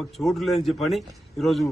మాకు చోటు లేదని చెప్పని ఈరోజు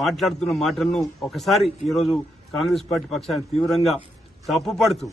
మాట్లాడుతున్న మాటలను ఒకసారి ఈరోజు కాంగ్రెస్ పార్టీ పక్షాన్ని తీవ్రంగా తప్పుపడుతూ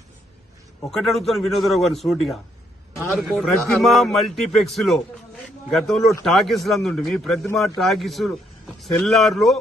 ఒకటడుగుతున్న వినోదరావు గారిని సూటిగా. ప్రతిమ మల్టీప్లెక్స్లో గతంలో టాకీస్లు అందుండి. మీ ప్రతిమ టాకీస్ సెల్లార్లో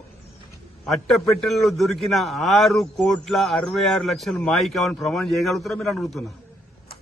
అట్టపెట్టెలలో దొరికిన ఆరు కోట్ల అరవై ఆరు లక్షలు మాయి కావని ప్రమాణం చేయగలుగుతారా మీరు అడుగుతున్నా.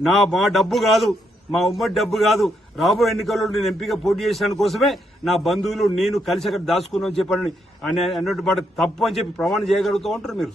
నా మా డబ్బు కాదు. మా ఉమ్మడి డబ్బు కాదు. రాబోయే ఎన్నికల్లో నేను ఎంపీగా పోటీ చేసిన కోసమే నా బంధువులు నేను కలిసి అక్కడ దాచుకున్నాను అని చెప్పని అనే అన్నట్టు మాట తప్పు అని చెప్పి ప్రమాణం చేయగలుగుతూ ఉంటారు మీరు.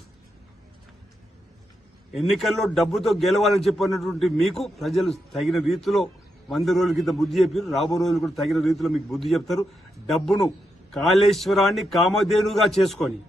ఎన్నికల్లో డబ్బుతో గెలవాలని చెప్పినటువంటి మీకు ప్రజలు తగిన రీతిలో వంద రోజుల కింద బుద్ధి చెప్పారు. రాబో రోజులు కూడా తగిన రీతిలో మీకు బుద్ధి చెప్తారు. డబ్బును కాళేశ్వరాన్ని కామధేనుగా చేసుకొని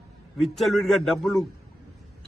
విచ్చలవిడిగా డబ్బులు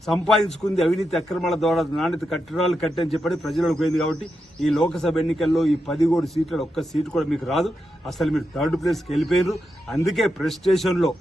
సంపాదించుకుంది అవినీతి అక్రమాల ద్వారా నాణ్యత కట్టడాలు కట్టని చెప్పని ప్రజలకు పోయింది కాబట్టి ఈ లోకసభ ఎన్నికల్లో ఈ పదిహేడు సీట్ల ఒక్క సీటు కూడా మీకు రాదు. అసలు మీరు థర్డ్ ప్లేస్కి వెళ్ళిపోయారు అందుకే ప్రెస్ స్టేషన్లో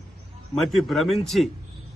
మతి భ్రమించి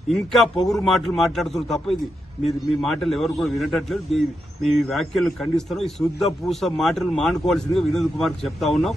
ఇంకా పొగురు మాటలు మాట్లాడుతున్నారు తప్ప ఇది మీరు మీ మాటలు ఎవరు కూడా వినటట్లేదు. మీ- మీ వ్యాఖ్యలు ఖండిస్తున్నాం ఈ శుద్ధ పూస మాటలు మానుకోవాల్సిందిగా వినోద్ కుమార్కి చెప్తా ఉన్నాం.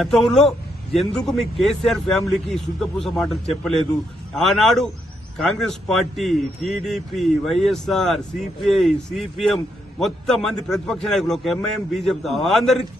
గతంలో ఎందుకు మీ కేసీఆర్ ఫ్యామిలీకి ఈ శుద్ధ పూస మాటలు చెప్పలేదు? ఆనాడు Congress party TDP YSR CPI CPM మొత్తం మంది ప్రతిపక్ష నాయకులు ఒక ఎంఐఎం బీజేపీ అందరికి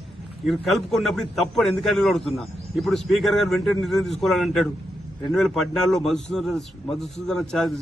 ఇవి కలుపుకున్నప్పుడు తప్పని ఎందుకని అడుగుతున్నా ఇప్పుడు స్పీకర్ గారు వెంటనే నిర్ణయం తీసుకోవాలని అంటాడు. రెండు వేల పద్నాలుగులో మధుసూదన మధుసూదన చారి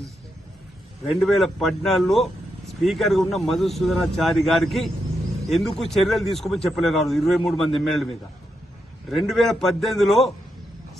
రెండు వేల పద్నాలుగులో స్పీకర్ ఉన్న మధుసూదనాచారి గారికి ఎందుకు చర్యలు తీసుకోమని చెప్పలేరు ఇరవై మూడు మంది ఎమ్మెల్యేల మీద. రెండు వేల పద్దెనిమిదిలో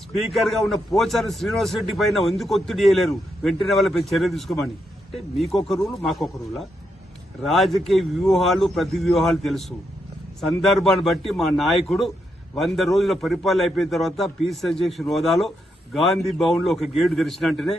స్పీకర్గా ఉన్న పోచారి శ్రీనివాస్ రెడ్డి పైన ఎందుకు ఒత్తిడి చేయలేరు? వెంటనే వాళ్ళపై చర్య తీసుకోమని. అంటే మీకొక రూలు మాకొక రూలా? రాజకీయ వ్యూహాలు ప్రతి వ్యూహాలు తెలుసు. సందర్భాన్ని బట్టి మా నాయకుడు వంద రోజుల పరిపాలన అయిపోయిన తర్వాత పీస్ అధ్యక్షుడు హోదాలో గాంధీ భవన్లో ఒక గేటు తెరిచినట్టునే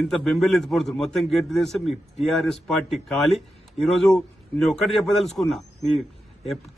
ఇంత బెంబెలెత్తిపడుతుంది మొత్తం గేటు తెరిస్తే మీ టీఆర్ఎస్ పార్టీ ఖాళీ. ఈరోజు నేను ఒక్కటి చెప్పదలుచుకున్నా మీ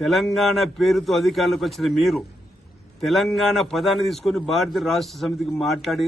తెలంగాణ పేరుతో అధికారంలోకి వచ్చిన మీరు తెలంగాణ పదాన్ని తీసుకొని భారతీయ రాష్ట్ర సమితికి మాట్లాడి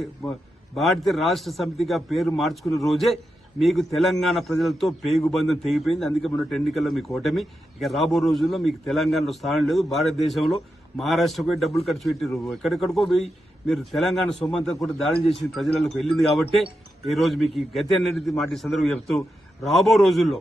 భారతీయ రాష్ట్ర సమితిగా పేరు మార్చుకున్న రోజే మీకు తెలంగాణ ప్రజలతో పేగుబంధం తెగిపోయింది. అందుకే మొన్నటి ఎన్నికల్లో మీకు ఓటమి. ఇక రాబో రోజుల్లో మీకు తెలంగాణలో స్థానం లేదు. భారతదేశంలో మహారాష్ట్రకు పోయి డబ్బులు ఖర్చు పెట్టారు ఎక్కడెక్కడికో పోయి మీరు తెలంగాణ సొమ్మంతా కూడా దాడి చేసి ప్రజలకు వెళ్ళింది కాబట్టి ఈ రోజు మీకు ఈ గతి అనేది మాట సందర్భం చెప్తూ రాబో రోజుల్లో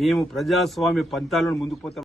మేము ప్రజాస్వామ్య పంతాలను ముందుకు పోతాం.